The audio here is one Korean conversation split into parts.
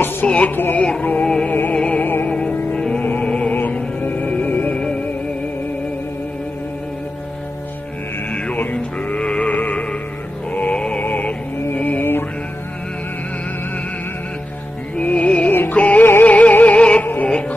어서 돌아오고 지연대가 물이 뭐가 포크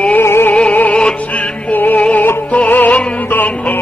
주어지 못한담하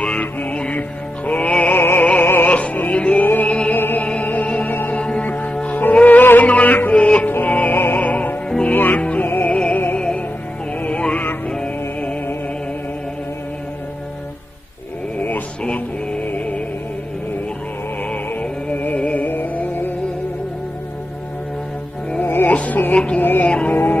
Toro.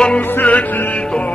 Anche chi t'ha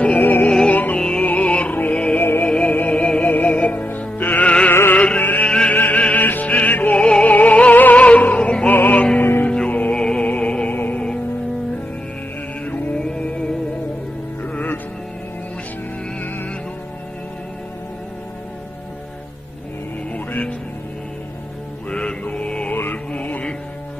soul.